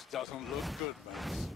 This doesn't look good, mates.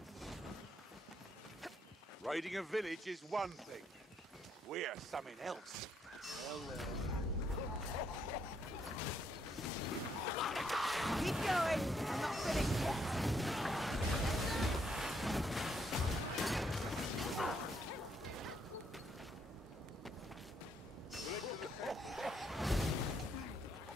Raiding a village is one thing. We're something else. Keep going. I'm not finished yet.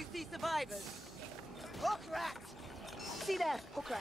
You see survivors. Hook rat. See there, hook rat.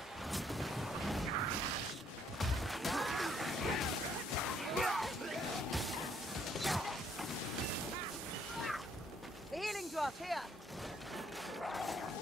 The healing drop here.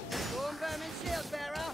Storm vermin shield bearer.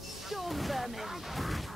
Storm vermin.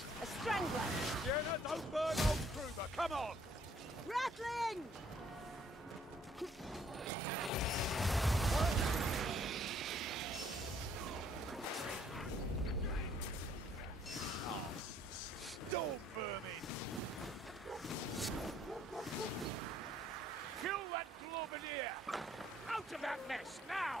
Of now!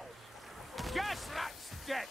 Gas rat's dead!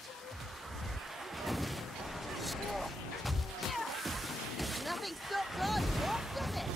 Nothing stops us! What it?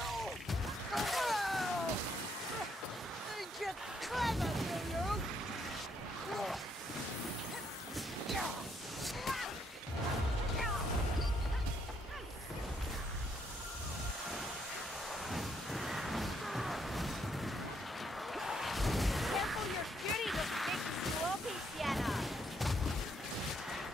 Oh! You clever, you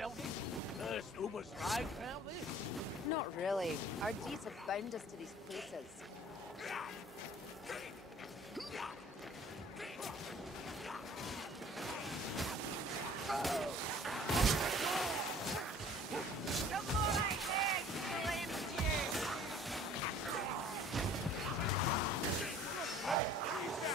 triumphs, with Zelda? First Uber's right round this. Not really. Our deeds have bound us to these places.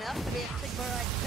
Enough to be a Sigmarite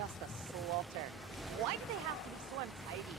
just a slaughter. Why do they have to be so untidy?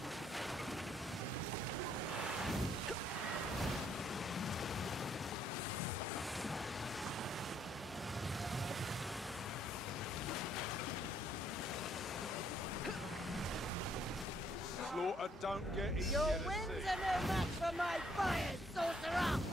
Slaughter don't get easier Your winds are no match for my fires, sorcerer!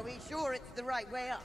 Are we sure it's the right way up?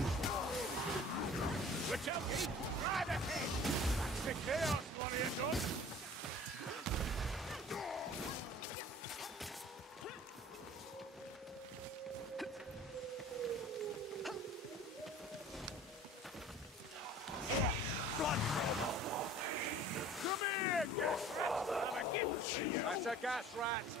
That's right.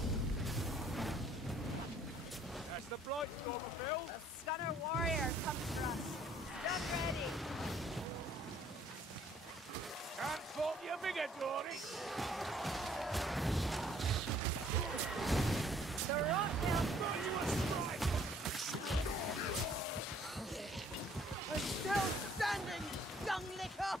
up!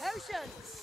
Potions!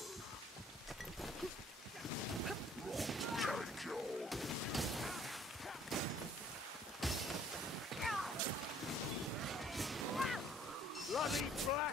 Bloody black!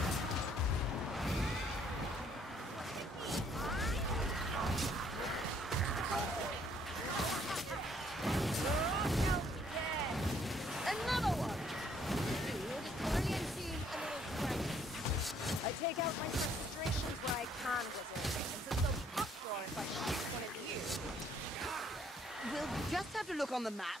the map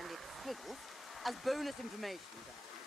and its squiggles as bonus information, darling.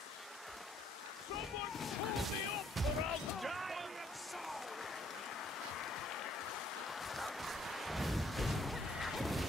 Someone pull me up or I'll die!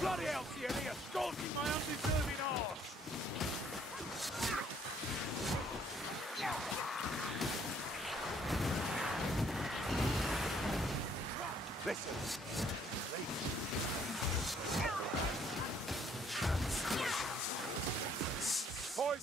Bloody hell, Sienna, you're scorching my undeserving arse! Listen.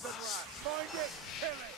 Find it, kill it!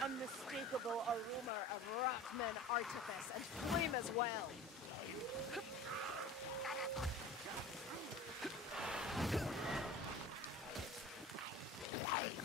Unmistakable aroma of Ratman artifice and flame as well.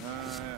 Uh,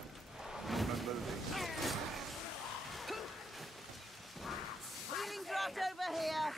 Healing draft over here.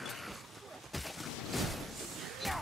Yeah.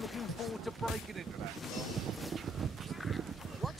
Looking forward to breaking into that.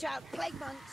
Watch out, plague monks.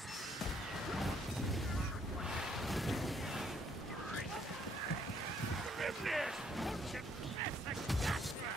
Punch it! That's the Jasper!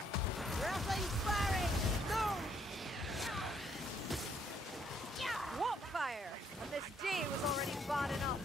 Rattling firing. No. What fire! And this day was already bad enough.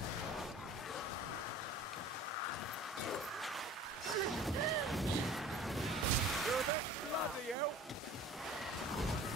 You're a bit bloody hell.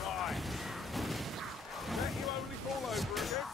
Right. Let you only fall over again.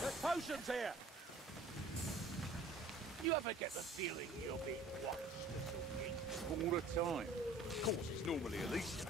There's here. You ever get the feeling you're being watched? All the time. Of course, it's normally Alicia.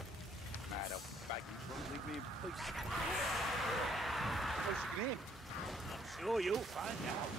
Mad old baggage won't leave me in peace. Suppose you can hear me. I'm sure you'll find out.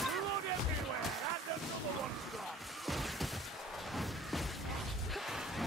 Blood everywhere, and another one's gone.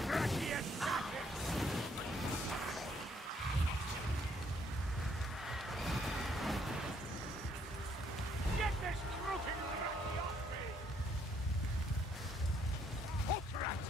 Cracky attack it! Get this crooked cracky off me! Hookrat!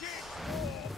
Get more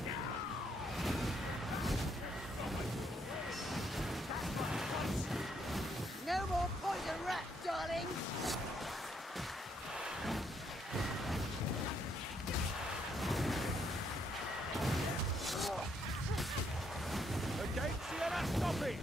No more poison rat, darling. Okay, Sienna, stop it!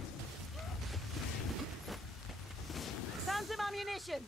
Found some ammunition.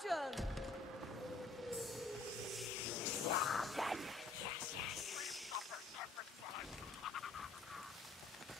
Potion!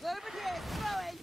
Over here, throwing!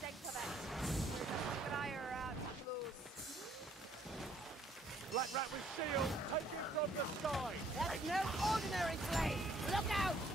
Think of it. Where's the fire close? Black rat with shield, take it from the sky! That's no ordinary flame! Look out!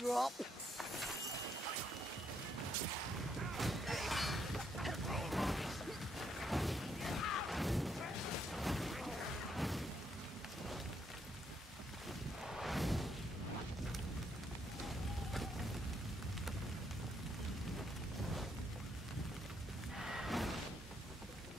Drop.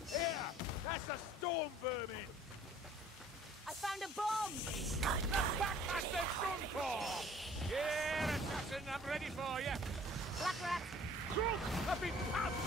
Here! That's a storm vermin! I found a bomb! I'm ready for you. Black rat! Crook! I've been pumped!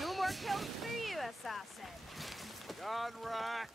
No more kills for you, assassin. Gone rat!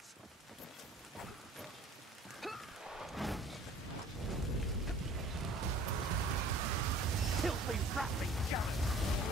Filthy, rattling gun!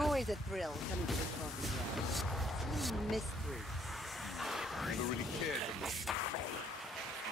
always a thrill coming to this coffee shop. Mystery. Never really cared for me.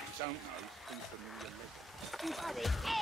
You don't know who's familiar.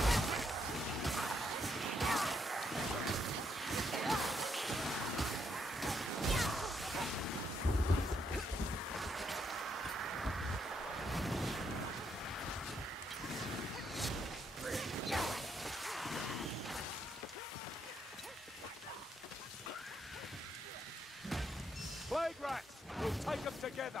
together.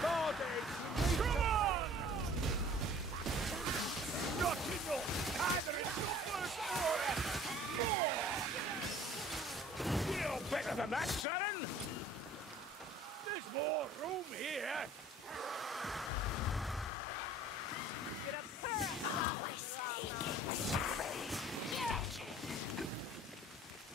Guard!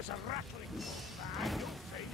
There's a rattling behind your face.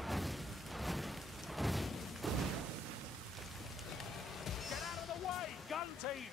Get out of the way, gun team!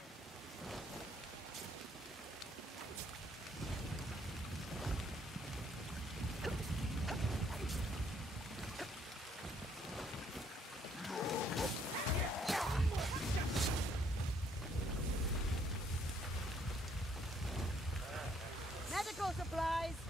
supplies.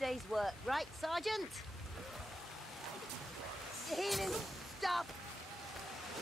day's work, right, Sergeant? Healing stuff!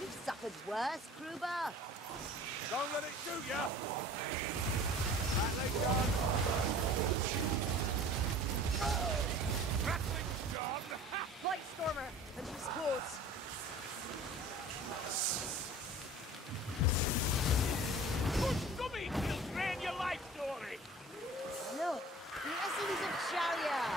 You've suffered worse, Kruber! Don't let it do ya!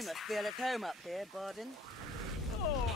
You must feel at home up here, Bardin. Oh,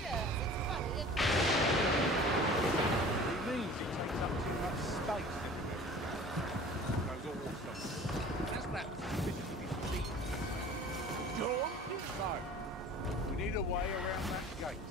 Yes, it's funny. It... means it takes up too much space. We need a way around that gate.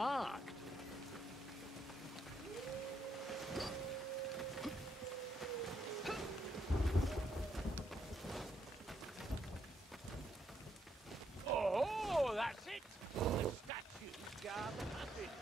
Marked. Oh, that's it. The statue's guard the passage.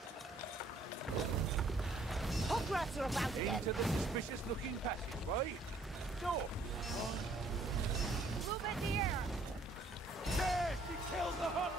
Hog are about again. Into the suspicious-looking passageway. Door. Move in the air. Yes, he killed the hot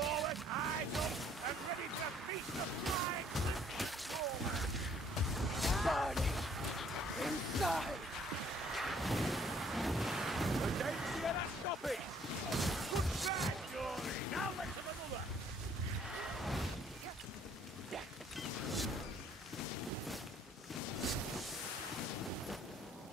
forward, eyes up, and ready to feast the flying transformer. Burning inside. The gate's here to stop it. Good bad, Jory. Now let's have another.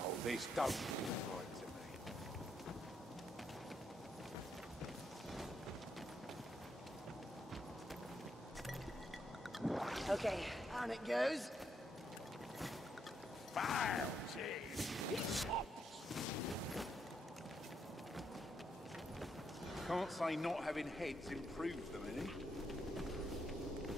Oh, this don't feel right to me. On it goes. Can't say not having heads improved them any.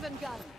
even gun.